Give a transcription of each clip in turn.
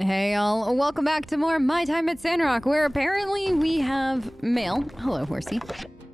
Hey y'all, welcome back to more My Time at Sandrock, where apparently we have mail. Hello, horsey.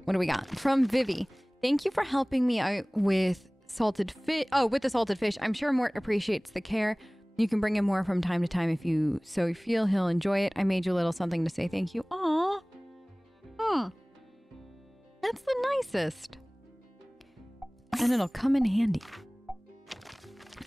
What do we got? From Vivi. Thank you for helping me out with salted fish. Oh, with the salted fish. I'm sure Mort appreciates the care. You can bring him more from time to time if you so feel he'll enjoy it. I made you a little something to say thank you. Aw. Hmm. That's the nicest. And it'll come in handy.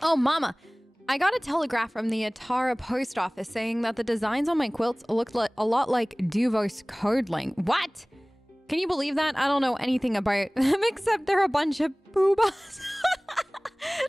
Oh, mama. I got a telegraph from the Atara post office saying that the designs on my quilts looked li- a lot like Duvos codling. What? Can you believe that? I don't know anything about them except they're a bunch of boobas.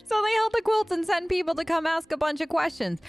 so they held the quilts and sent people to come ask a bunch of questions.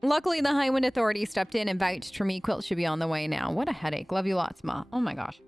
Luckily, the Highwind Authority stepped in and vouched for me. Quilt should be on the way now. What a headache. Love you lots, Ma. Oh my gosh.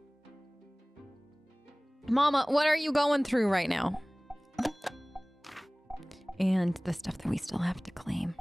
Mama, what are you going through right now? And the stuff that we still have to claim.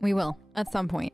We will at some point.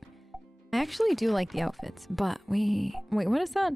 I actually do like the outfits, but we wait. What is that?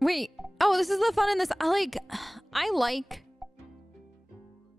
Wait. Oh, this is the fun in this. I like. I like.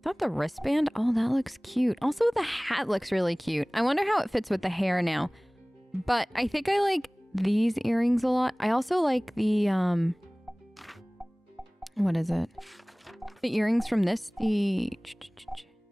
That the wristband? Oh, that looks cute. Also, the hat looks really cute. I wonder how it fits with the hair now. But I think I like these earrings a lot. I also like the um. What is it? The earrings from this, the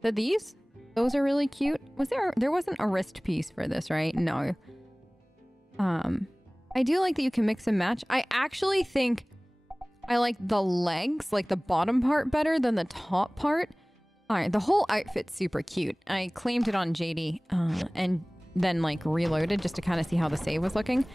the these, those are really cute. Was there there wasn't a wrist piece for this, right? No. Um, I do like that you can mix and match. I actually think I like the legs, like the bottom part better than the top part. All right, the whole outfit's super cute. I claimed it on JD uh, and then like reloaded just to kind of see how the save was looking.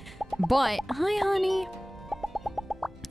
But, hi honey.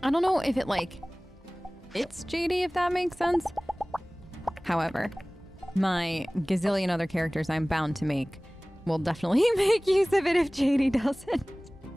I don't know if it like it's JD, if that makes sense. However, my gazillion other characters I'm bound to make will definitely make use of it if JD doesn't.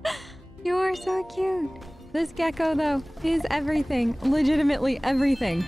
you are so cute. This gecko, though, is everything. Legitimately everything.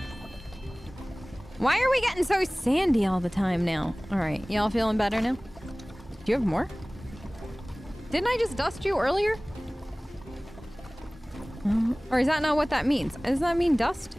Why are we getting so sandy all the time now? All right, y'all feeling better now? Do you have more? Didn't I just dust you earlier? Or is that not what that means? Does that mean dust?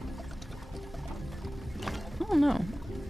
I don't know.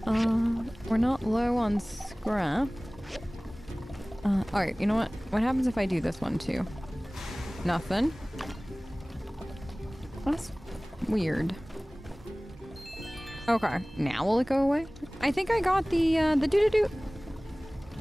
Uh, we're not low on scrap. Uh, alright, you know what? What happens if I do this one too? Nothing. That's weird. Okay, now will it go away? I think I got the, uh, the doo-doo-doo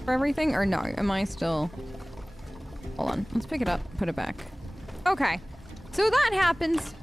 for everything, or no, am I still... Hold on, let's pick it up, put it back. Okay, so that happens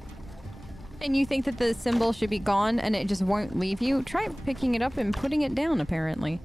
and you think that the symbol should be gone and it just won't leave you, try picking it up and putting it down, apparently.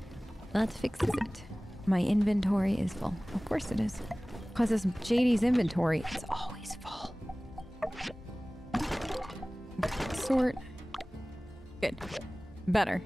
That fixes it. My inventory is full. Of course it is. Because it's JD's inventory. It's always full. Sort. Good. Better.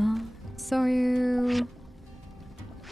Uh, so...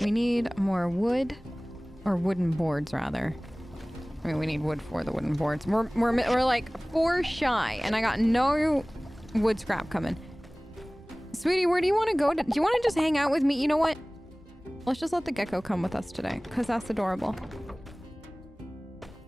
We need more wood. Or wooden boards, rather. I mean, we need wood for the wooden boards. We're, we're, we're like four shy, and I got no wood scrap coming. Sweetie, where do you want to go? Do you want to just hang out with me? You know what? Let's just let the gecko come with us today, because that's adorable.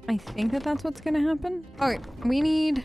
I think that that's what's going to happen. Okay, we need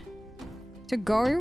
to go...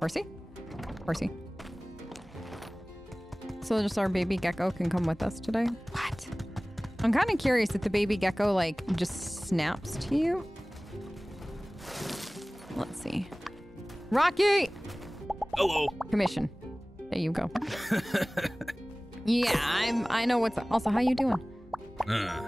Horsey? Horsey. So just our baby gecko can come with us today? What? I'm kind of curious if the baby gecko, like, just snaps to you. Let's see. Rocky! Hello. Commission. There you go. yeah, I'm. I know what's. Also, how you doing? Uh.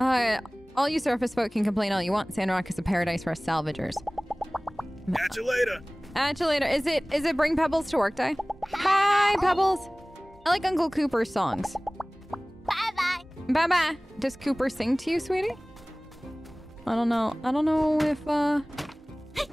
Uh, all you surface folk can complain all you want. Sandrock is a paradise for us salvagers. Catch you later. Catch you later. Is it? Is it bring Pebbles to work day? Hi, Pebbles. I like Uncle Cooper's songs. Bye. Does Cooper sing to you, sweetie? I don't know. I don't know if, uh...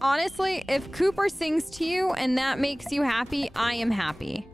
Honestly, if Cooper sings to you and that makes you happy, I am happy.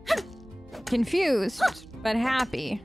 Confused, but happy.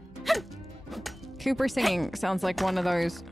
Cooper singing sounds like one of those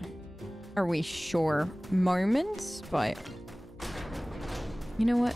are we sure moments, but you know what?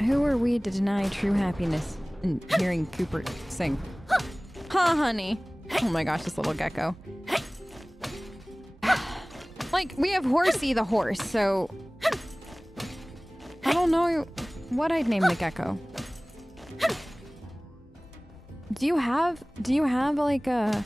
Who are we to deny true happiness in hearing Cooper sing? Huh, honey? Oh my gosh, this little gecko. like, we have Horsey the horse, so... I don't know what I'd name the gecko. do you have do you have like a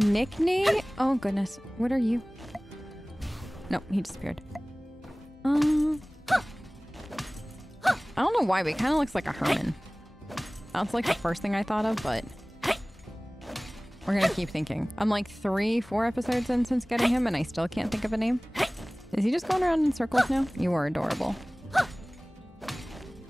nickname? Oh goodness, what are you? No, he disappeared. Um, I don't know why, but he kind of looks like a Herman. That's like the first thing I thought of, but we're gonna keep thinking. I'm like three, four episodes in since getting him, and I still can't think of a name. Is he just going around in circles now? You are adorable.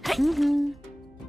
hmm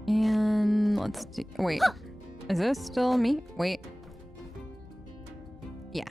And let's do. Wait, is this still me? Wait. Yeah.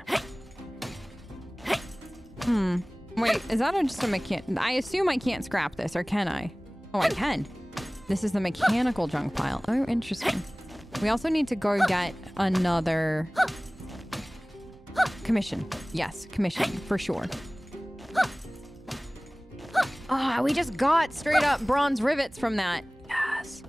Hmm. Wait, is that just a mechan? I assume I can't scrap this, or can I? Oh, I can. This is the mechanical junk pile. Oh, interesting. We also need to go get another commission. Yes, commission for sure. Ah, we just got straight up bronze rivets from that. Yes.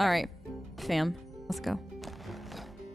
All right, fam, let's go.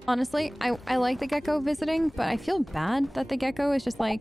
Honestly, I, I like the gecko visiting, but I feel bad that the gecko is just like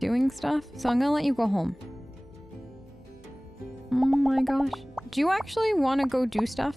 doing stuff. So I'm gonna let you go home. Oh my gosh. Do you actually want to go do stuff?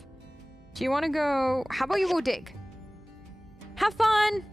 Do you want to go... How about you go dig? Have fun!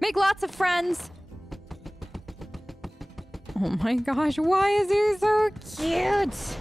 Make lots of friends! Oh my gosh, why is he so cute?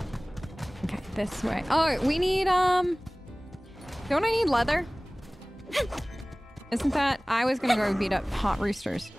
Okay, this way. Oh, we need, um... Don't I need leather? Isn't that... I was gonna go beat up hot roosters.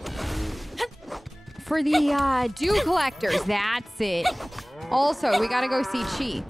For the, uh, dew collectors. That's it. Also, we gotta go see Qi.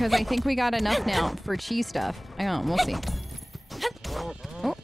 Because I think we got enough now for cheese stuff. Hang on, we'll see. Oh,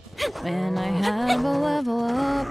and I have a level up.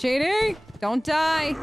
JD, don't die.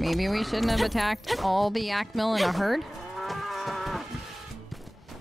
Maybe we shouldn't have attacked all the Yakmel in a herd.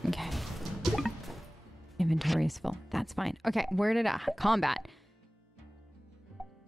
Okay. Inventory is full. That's fine. Okay, where did I... Combat.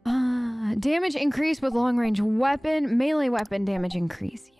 Uh, damage increase with long range weapon. Melee weapon damage increase.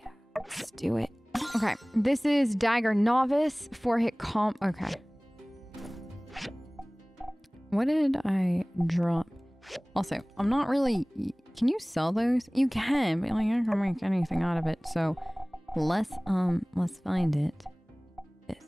Let's do it. Okay, this is Dagger Novice. Four hit comp. Okay. What did I drop? Also, I'm not really... Can you sell those? You can, but like, I can't make anything out of it. So, let's, um, let's find it. This.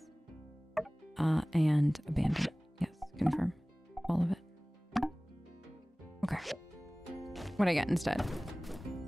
Uh, and abandon. It. Yes, confirm. All of it. Okay. What I get instead?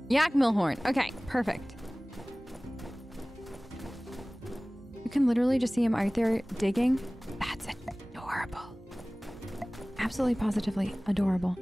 Yakmel Horn. Okay, perfect. You can literally just see him out there digging. That's adorable. Absolutely positively adorable.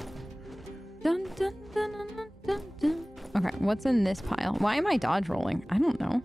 Dun, dun, dun, dun, dun, dun. Okay, what's in this pile? Why am I dodge rolling? I don't know.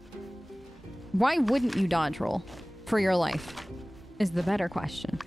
Why wouldn't you dodge roll for your life? Is the better question.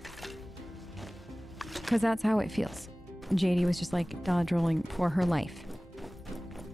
Because that's how it feels. JD was just like dodge rolling for her life.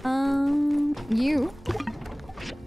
Um, you.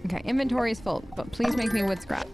Okay, inventory is full, but please make me wood scrap.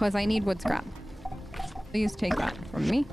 Because I need wood scrap. Please take that from me.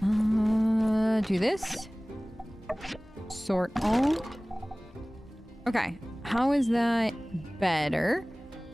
Uh, do this. Sort all. Okay, how is that better?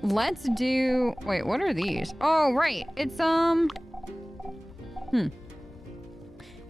Let's do... Wait, what are these? Oh, right. It's, um... Hmm.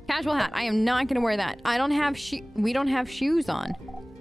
Casual hat. I am not gonna wear that. I don't have. We don't have shoes on.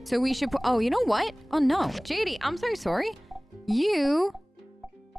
So we should put- Oh, you know what? Oh no. JD, I'm so sorry. You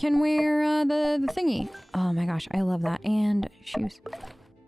can wear uh, the, the thingy. Oh my gosh, I love that. And shoes.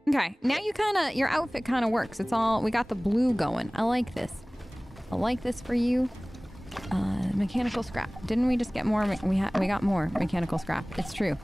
Okay, now you kind of- your outfit kind of works. It's all- we got the blue going. I like this. I like this for you. Uh, mechanical scrap. Didn't we just get more? We, ha we got more mechanical scrap. It's true.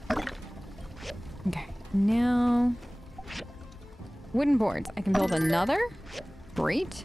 Okay, now... Wooden boards. I can build another. Great.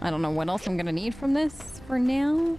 I don't know what else I'm gonna need from this for now.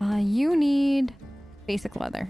Uh, you need basic leather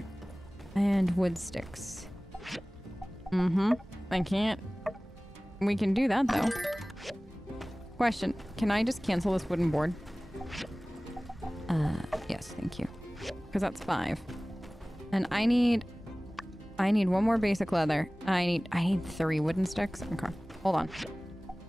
and wood sticks. Mm-hmm. I can't. We can do that though. Question: Can I just cancel this wooden board? Uh, yes, thank you. Because that's five. And I need I need one more basic leather. I need I need three wooden sticks. Okay. Hold on.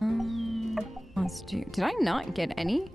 Um, let's do. Did I not get any?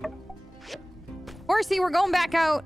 Horsey, we're going back out.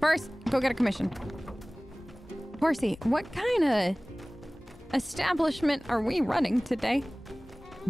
First, go get a commission. Horsey, what kind of establishment are we running today?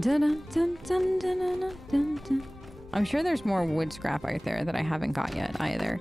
Dun, dun, dun. I'm sure there's more wood scrap out there that I haven't got yet either.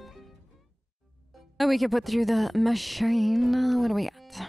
that we could put through the machine. What do we got?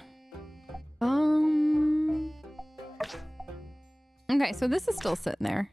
Um. Okay, so this is still sitting there.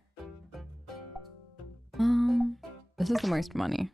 Um, this is the most money.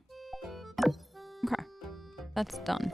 That's done.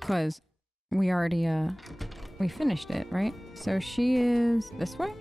Cause we already uh we finished it, right? So she is this way.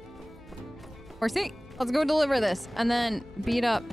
Or see, let's go deliver this and then beat up.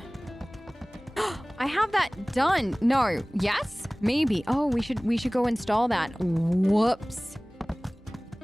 I have that done. No, yes, maybe. Oh, we should we should go install that. Whoops.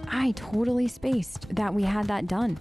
I totally spaced that we had that done.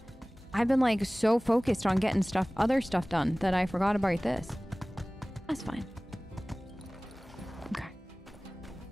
I've been like so focused on getting stuff, other stuff done that I forgot about this. That's fine.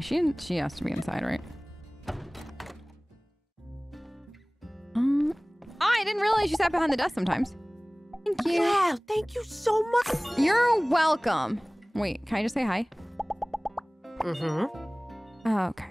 She she has to be inside, right? Um, I didn't realize you sat behind the desk sometimes. Thank you. Yeah, thank you so much. You're welcome. Wait, can I just say hi? Mm-hmm. Oh, okay.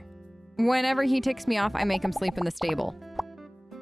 Whenever he ticks me off, I make him sleep in the stable.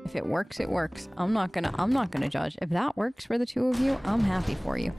If it works, it works. I'm not gonna I'm not gonna judge. If that works for the two of you, I'm happy for you.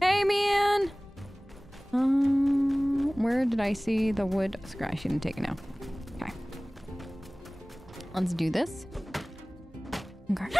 Hey man! Um where did I see the wood scratch? She didn't take it now. Okay. Let's do this. Okay.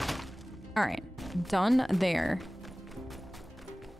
Alright. Done there.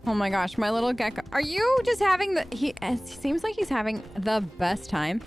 Oh my gosh, my little gecko. Are you just having the he uh, it seems like he's having the best time.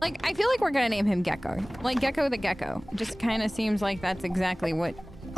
Like, I feel like we're gonna name him Gecko. Like, Gecko the Gecko. Just kind of seems like that's exactly what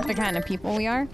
the kind of people we are.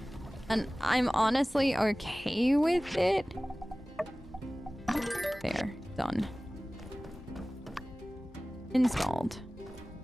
And I'm honestly okay with it. There. Done. Installed.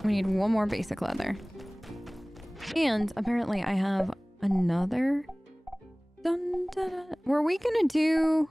We need one more basic leather. And apparently I have another... Dun, dun, dun. Were we gonna do...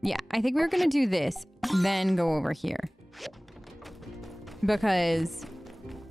Yeah, I think we were gonna do this, then go over here. Because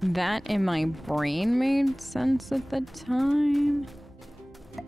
that in my brain made sense at the time.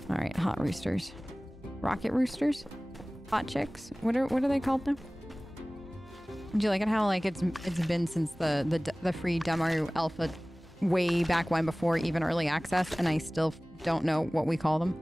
All right, hot roosters. Rocket roosters? Hot chicks? What are what are they called now? Do you like it how like it's it's been since the the the free demo alpha way back when before even early access and I still don't know what we call them?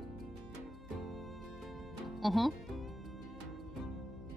Uh-huh.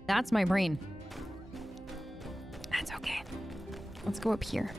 That's my brain. That's okay. Let's go up here.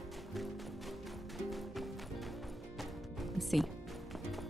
Let's see.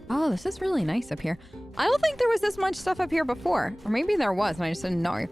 Oh, this is really nice up here. I don't think there was this much stuff up here before. Or maybe there was and I just didn't know.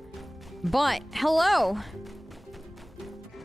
But, hello.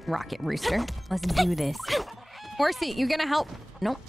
Rocket Rooster. Let's do this. Horsey, you gonna help? Nope.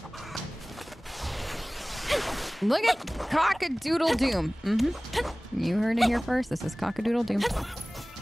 Look at Cockadoodle Doom. Mm-hmm. You heard it here first. This is Cockadoodle Doom.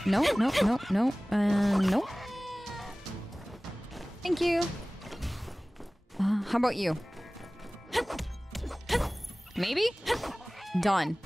No, no, no, no, uh, no. Thank you. Uh, how about you? Maybe? Done.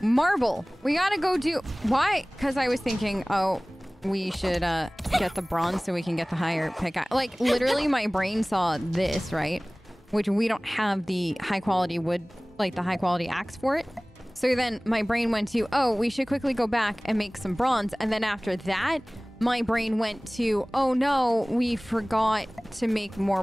Marble. We gotta go do... Why? Because I was thinking, oh, we should uh, get the bronze so we can get the higher pickaxe. Like, literally, my brain saw this, right? Which we don't have the high quality wood, like the high quality axe for it. So then my brain went to, oh, we should quickly go back and make some bronze. And then after that, my brain went to, oh no, we forgot to make more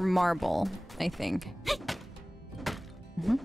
marble, I think. Mhm.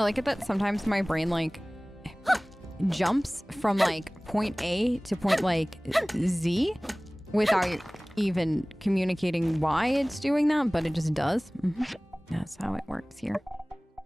I like it that sometimes my brain like jumps from like point A to point like Z without even communicating why it's doing that, but it just does. Mhm. That's how it works here.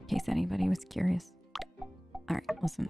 In case anybody was curious. All right, listen.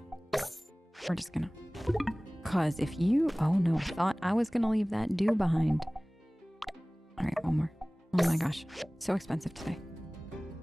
We're just gonna. Cause if you, oh no, thought I was gonna leave that dew behind. All right, one more. Oh my gosh, so expensive today.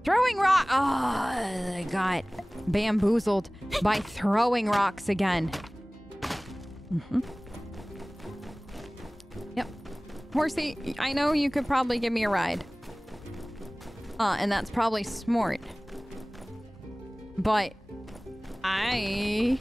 Throwing rock. Oh, I got bamboozled by throwing rocks again. hmm Yep. Horsey, I know you could probably give me a ride. Uh, and that's probably smart. But I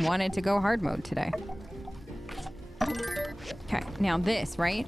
wanted to go hard mode today. Okay, now this, right?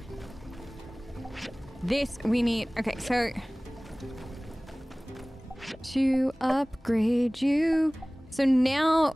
This we need. Okay, so to upgrade you. So now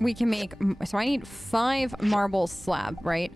we can make. So I need five marble slab, right?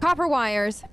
Copper wires,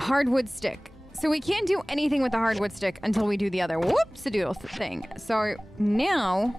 hardwood stick. So we can't do anything with the hardwood stick until we do the other whoops a doodle thing. So now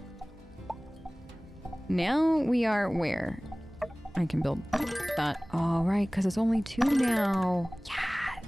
Now we are where? I can build that. All right, because it's only two now. Yes.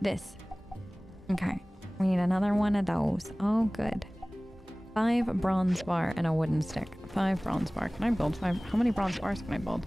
This. Okay. We need another one of those. Oh, good. Five bronze bar and a wooden stick. Five bronze bar. Can I build five? How many bronze bars can I build?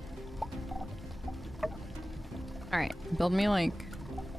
Alright, build me like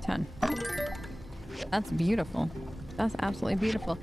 10. That's beautiful. That's absolutely beautiful.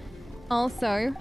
Also,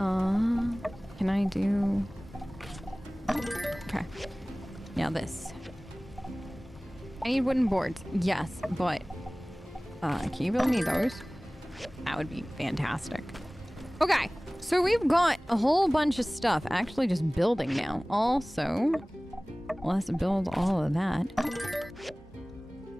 uh, can I do... Okay. Now this. I need wooden boards. Yes, but... Uh, can you build me those? That would be fantastic. Okay, so we've got a whole bunch of stuff actually just building now. Also, let's build all of that.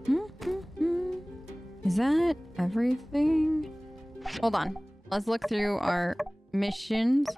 Hmm, hmm, hmm. Is that everything? Hold on. Let's look through our missions.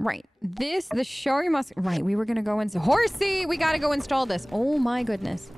Right. This, the show must... Right, we were going to go into... Horsey! We got to go install this. Oh my goodness.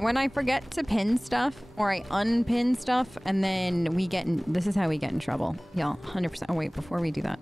When I forget to pin stuff, or I unpin stuff, and then we get in... This is how we get in trouble. Y'all, 100%. Oh, wait, before we do that.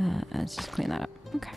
Uh, let's just clean that up. Okay.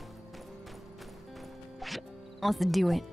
Let's do it.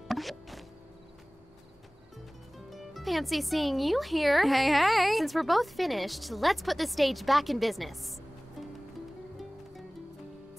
Fancy seeing you here. Hey, hey! Since we're both finished, let's put the stage back in business.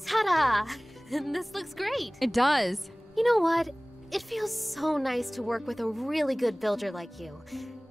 Ta-da! this looks great. It does. You know what? It feels so nice to work with a really good builder like you.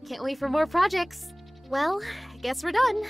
Can't wait for more projects. Well, I guess we're done.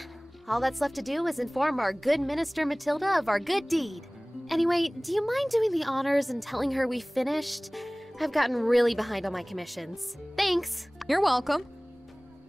All that's left to do is inform our good minister Matilda of our good deed. Anyway, do you mind doing the honors and telling her we finished? I've gotten really behind on my commissions. Thanks! You're welcome.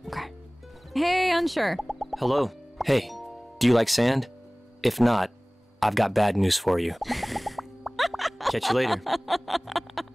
Okay. Hey, Unsuur. Hello. Hey, do you like sand? If not, I've got bad news for you. Catch you later.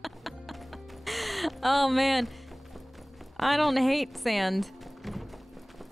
Oh man. I don't hate sand.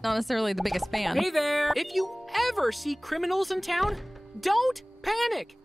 Not necessarily the biggest fan. Hey there! If you ever see criminals in town, don't panic.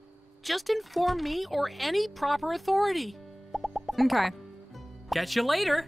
Just inform me or any proper authority. Okay. Catch you later.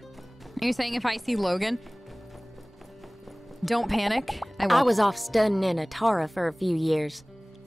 Are you saying if I see Logan, don't panic? I. I was off studying in Atara for a few years.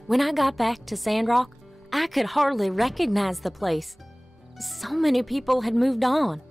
When I got back to Sandrock, I could hardly recognize the place. So many people had moved on.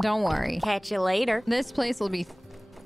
Don't worry. Catch you later. This place will be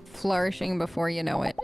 flourishing before you know it.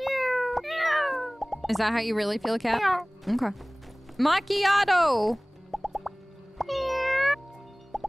Is that how you really feel, Cat? Okay. Macchiato!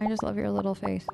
I just love your little face.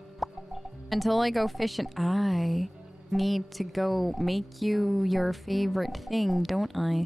Until I go fishing, I need to go make you your favorite thing, don't I?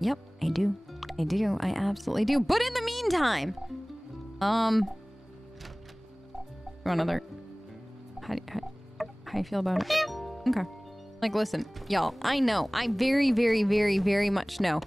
Yep, I do. I do. I absolutely do. But in the meantime, um, another. How do how, how you feel about it? Okay. Like, listen, y'all. I know. I very, very, very, very much know.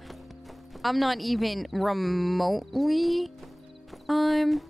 I'm not even remotely. Um.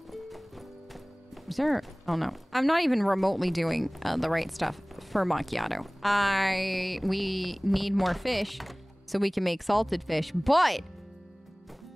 Is there? Oh no. I'm not even remotely doing uh, the right stuff for macchiato. I we need more fish so we can make salted fish. But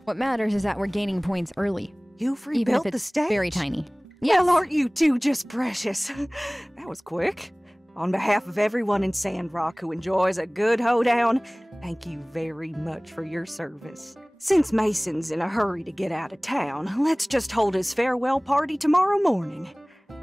what matters is that we're gaining points early, You've even if rebuilt it's the stage? very tiny. Yes. Well, aren't you two just precious? that was quick. On behalf of everyone in Sandrock who enjoys a good hoedown, thank you very much for your service. Since Mason's in a hurry to get out of town, let's just hold his farewell party tomorrow morning.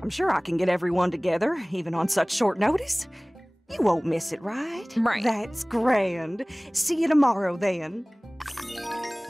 I'm sure I can get everyone together, even on such short notice. You won't miss it, right? Right. That's grand. See you tomorrow then.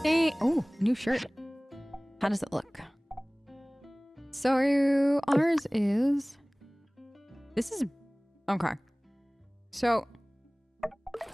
Hey, oh, new shirt. How does it look? So ours is. This is okay. So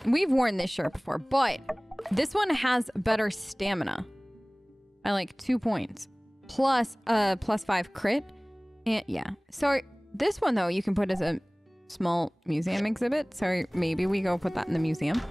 we've worn this shirt before, but this one has better stamina. I like two points plus uh plus five crit, and yeah. So this one though you can put as a small museum exhibit. So maybe we go put that in the museum.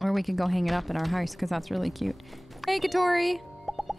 Or we can go hang it up in our house because that's really cute. Hey, Catori.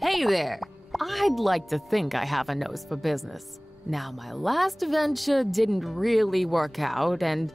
Hey there! I'd like to think I have a nose for business. Now, my last venture didn't really work out, and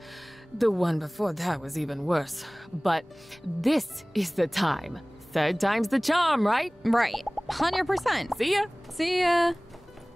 the one before that was even worse. But this is the time. Third time's the charm, right? Right. 100%. See ya! See ya.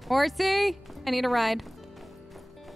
Horsey, I need a ride.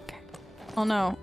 Okay. Oh no.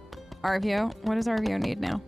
Arvio. What does Arvio need now?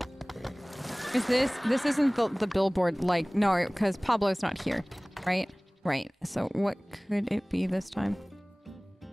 Is this this isn't the the billboard like no because Pablo's not here, right? Right. So what could it be this time?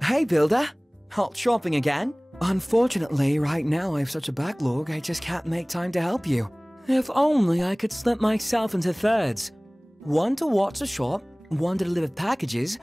Hey, Builder. Hot shopping again? Unfortunately, right now I have such a backlog, I just can't make time to help you. If only I could split myself into thirds. One to watch the shop, one to deliver packages,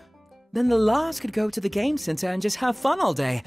then the last could go to the game center and just have fun all day.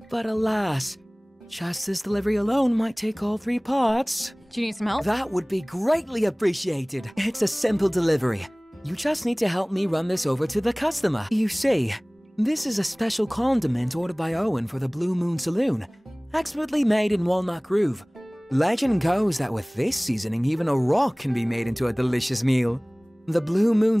But alas, just this delivery alone might take all three parts. Do you need some help? That would be greatly appreciated. It's a simple delivery. You just need to help me run this over to the customer. You see, this is a special condiment ordered by Owen for the Blue Moon Saloon, expertly made in Walnut Groove. Legend goes that with this seasoning, even a rock can be made into a delicious meal. The Blue Moon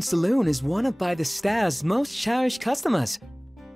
Saloon is one of by the Star's most cherished customers.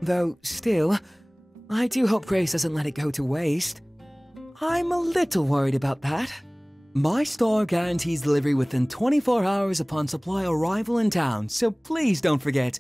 Though, still, I do hope Grace doesn't let it go to waste. I'm a little worried about that. My store guarantees delivery within 24 hours upon supply arrival in town, so please don't forget.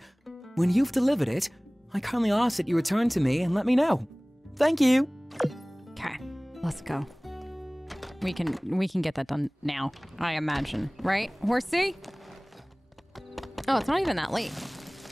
When you've delivered it, I kindly ask that you return to me and let me know. Thank you. Okay, let's go. We can we can get that done now, I imagine. Right, Horsey? Oh, it's not even that late.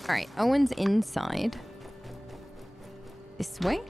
All right, Owen's inside. This way?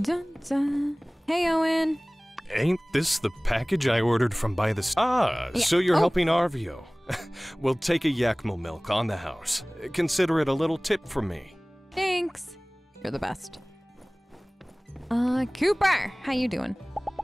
Dun, dun. Hey, Owen. Ain't this the package I ordered from by the s- Ah, Yeah. so you're Oh. helping Arvio. well, take a Yakmel milk on the house. Consider it a little tip from me. Thanks. You're the best. Uh, Cooper, how you doing?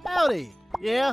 Howdy. Yeah?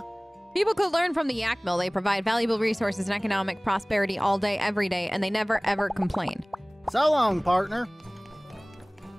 People could learn from the Yakmel. They provide valuable resources and economic prosperity all day, every day, and they never ever complain. So long, partner.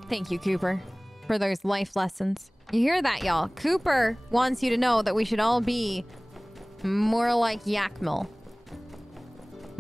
Thank you, Cooper, for those life lessons. You hear that, y'all? Cooper wants you to know that we should all be more like Yakmel.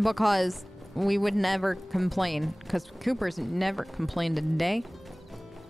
Because we would never complain. Because Cooper's never complained a day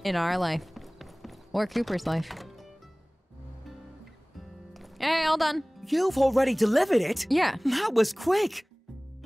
in our life. Or Cooper's life. Hey, all done. You've already delivered it? Yeah. That was quick.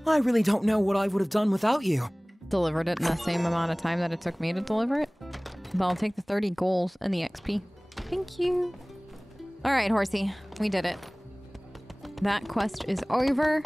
I really don't know what I would have done without you. Delivered it in the same amount of time that it took me to deliver it. But I'll take the 30 gols and the XP. Thank you. All right, Horsey. We did it. That quest is over.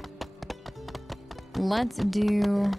Let's do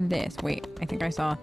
this. Wait, I think I saw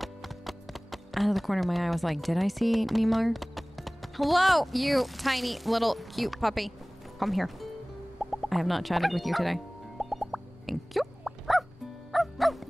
out of the corner of my eye. I was like, did I see Nemo? Hello, you tiny little cute puppy. Come here. I have not chatted with you today. Thank you.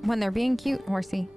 When they're being cute, Horsey,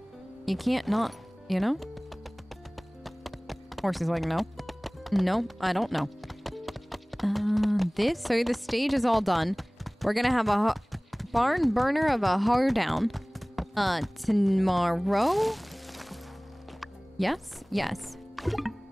you can't not, you know? Horsey's like, no. No, I don't know. Uh, this, so the stage is all done. We're gonna have a barn burner of a hoedown. Uh, tomorrow? Yes, yes.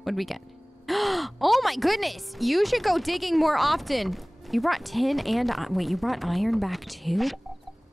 What'd we get? oh my goodness! You should go digging more often. You brought tin and wait, you brought iron back too?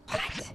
What?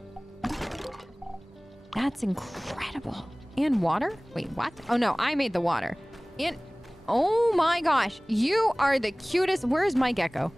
That's incredible. And water? Wait, what? Oh no, I made the water. And oh my gosh, you are the cutest. Where's my gecko?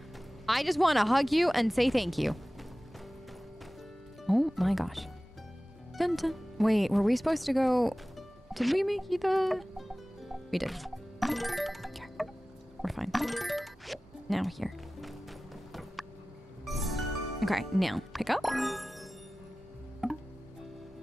I just want to hug you and say thank you. Oh my gosh. Dun, dun. Wait, were we supposed to go? Did we make you the? We did. Okay, we're fine. Now here. Okay, now pick up.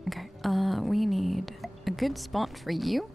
Okay, uh, we need a good spot for you.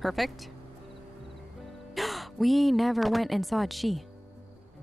Perfect. we never went and saw Qi.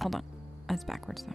Hold on. That's backwards though.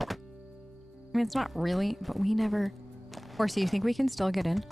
I mean, it's not really, but we never. Horsey, you think we can still get in?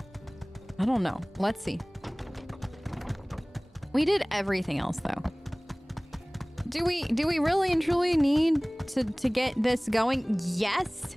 I don't know. Let's see. We did everything else though. Do we do we really and truly need to to get this going? Yes.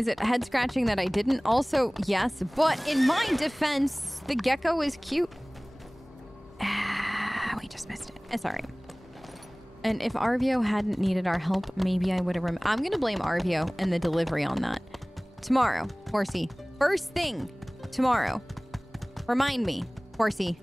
Is it head scratching that I didn't? Also, yes. But in my defense, the gecko is cute. Ah, we just missed it. It's alright. And if Arvio hadn't needed our help, maybe I would have I'm gonna blame Arvio and the delivery on that. Tomorrow, Horsey. First thing, tomorrow. Remind me, Horsey.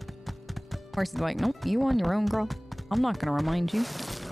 Horsey's like, nope, you on your own, girl. I'm not gonna remind you.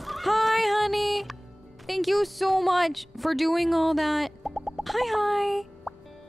Hi, honey. Thank you so much for doing all that. Hi, hi.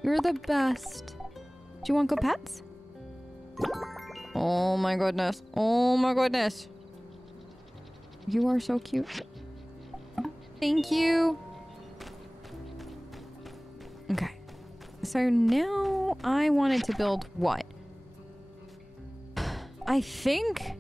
You're the best. Do you want go pets? Oh my goodness. Oh my goodness. You are so cute. Thank you. Okay. So now I wanted to build what? I think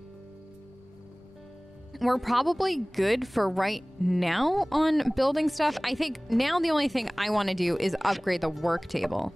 we're probably good for right now on building stuff. I think now the only thing I want to do is upgrade the work table.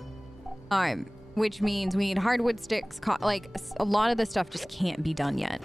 Um, which means we need hardwood sticks. like a lot of the stuff just can't be done yet.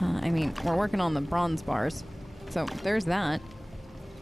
Uh, I mean, we're working on the bronze bars. So there's that.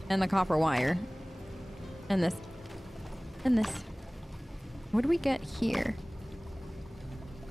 And the copper wire. And this. And this. What do we get here?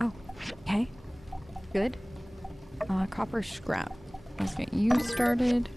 Oh, okay. Good. Uh, copper scrap. Let's get you started.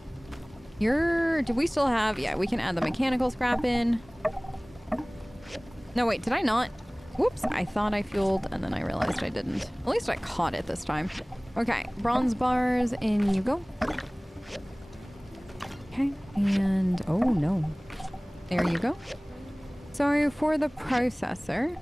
You're... Do we still have... Yeah, we can add the mechanical scrap in. No, wait. Did I not? Whoops. I thought I fueled and then I realized I didn't. At least I caught it this time. Okay. Bronze bars. In you go. Okay. And... Oh, no. There you go. So for the processor,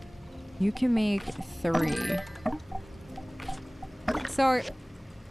you can make three. So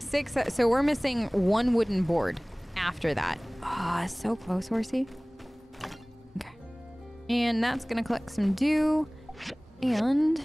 six, so we're missing one wooden board after that. Ah, oh, so close, horsey. Okay. And that's gonna collect some dew. And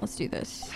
let's do this.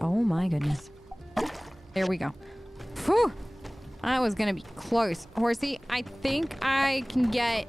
Oh my goodness. There we go. Whew. I was gonna be close. Horsey, I think I can get...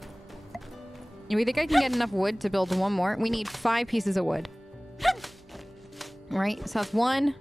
We think I can get enough wood to build one more? We need five pieces of wood. Right, so that's one,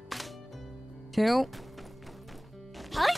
two. Hi.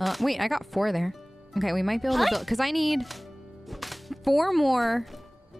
Uh, wait, I got four there. Okay, we might be able to build, because I need four more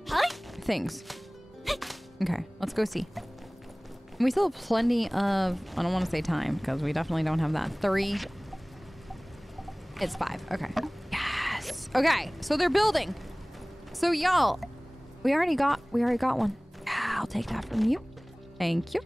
Hi. things. Okay, let's go see. We still have plenty of, I don't want to say time, because we definitely don't have that. Three. It's five. Okay. Yes. Okay. So they're building. So y'all, we already got we already got one. I'll take that from you. Thank you.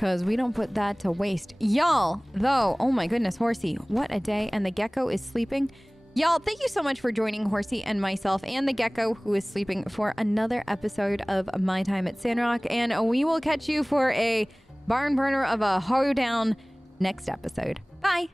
Because we don't put that to waste. Y'all, though, oh my goodness, Horsey, what a day. And the gecko is sleeping. Y'all, thank you so much for joining Horsey and myself and the gecko who is sleeping for another episode of My Time at Sandrock. And we will catch you for a barn burner of a hoedown next episode. Bye.